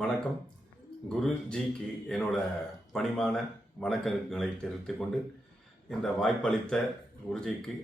வணக்கம். குருஜிக்கு என்னோட பணிமான வணக்கங்களை தெரிவித்து கொண்டு இந்த வாய்ப்பளித்த குருஜிக்கு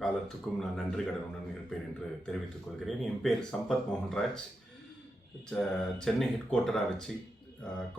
காலத்துக்கும் நான் நன்றி கடனுடன் இருப்பேன் என்று தெரிவித்துக் கொள்கிறேன். என் பேர் சம்பத் மோகன்ராஜ். சென்னை ஹெட் குவார்ட்டராக வச்சு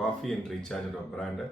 காஃபி அண்ட் ரீசார்ஜ் பிராண்டை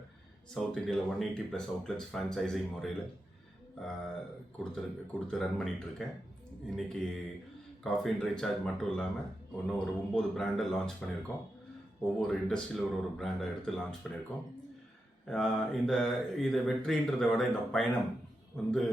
சவுத் இந்தியாவில் one eighty plus outlets franchising முறையில் கொடுத்துரு கொடுத்து ரன் பண்ணிகிட்டு இருக்கேன் இன்றைக்கி காஃபி அண்ட் ரீசார்ஜ் மட்டும் இல்லாமல் இன்னும் ஒரு ஒம்பது பிராண்டை லான்ச் பண்ணியிருக்கோம். ஒவ்வொரு இண்டஸ்ட்ரியில் ஒரு ஒரு பிராண்டை எடுத்து லான்ச் பண்ணியிருக்கோம். இந்த இது வெற்றின்றதை விட இந்த பயணம் வந்து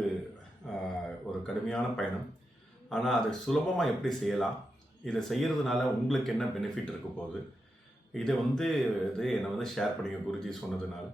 ஒரு கடுமையான பயணம். ஆனால் அதை சுலபமாக எப்படி செய்யலாம்? இதை செய்கிறதுனால உங்களுக்கு என்ன பெனிஃபிட் இருக்க போகுது? இதை வந்து இது என்னை வந்து ஷேர் பண்ணிக்க குருஜி சொன்னதுனால.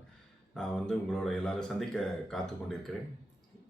நான் வந்து உங்களோட எல்லோரும் சந்திக்க காத்து கொண்டிருக்கிறேன்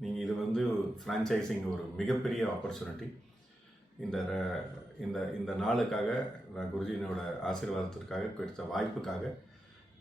நீங்கள் இது வந்து ஃப்ரான்ச்சைசிங் ஒரு மிகப்பெரிய ஆப்பர்ச்சுனிட்டி இந்த இந்த இந்த நாளுக்காக நான் குருஜியினோட ஆசீர்வாதத்திற்காக கொடுத்த வாய்ப்புக்காக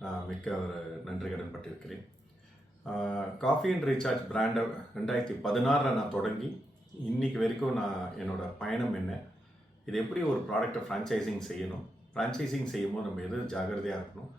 நான் மிக்க ஒரு நன்றி கடன் பட்டிருக்கிறேன். காஃபி அண்ட் ரீசார்ஜ் பிராண்டை ரெண்டாயிரத்தி பதினாறில் நான் தொடங்கி இன்னைக்கு வரைக்கும் நான் என்னோட பயணம் என்ன? இது எப்படி ஒரு ப்ராடக்டை ஃப்ரான்ச்சைசிங் செய்யணும்? ஃப்ரான்ச்சைசிங் செய்யும்போது நம்ம எது ஜாகிரதையாக இருக்கணும்?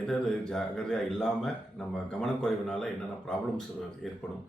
எது எது ஜாகிரதையாக இல்லாமல் நம்ம கவனக்குறைவினால் என்னென்ன ப்ராப்ளம்ஸ் ஏற்படும்?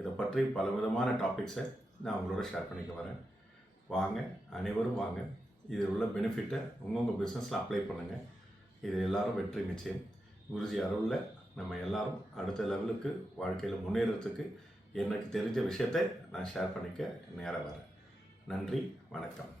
இதை பற்றி பல விதமான டாபிக்ஸை நான் உங்களோட ஷேர் பண்ணிக்க வரேன். வாங்க அனைவரும் வாங்க. இதில் உள்ள பெனிஃபிட்டை உங்கவுங்க பிஸ்னஸில் அப்ளை பண்ணுங்கள் இது எல்லாரும் வெற்றி நிச்சயம். குருஜி அருளில் நம்ம எல்லாரும் அடுத்த லெவலுக்கு வாழ்க்கையில் முன்னேறதுக்கு எனக்கு தெரிஞ்ச விஷயத்தை நான் ஷேர் பண்ணிக்க நேராக வரேன். நன்றி வணக்கம்.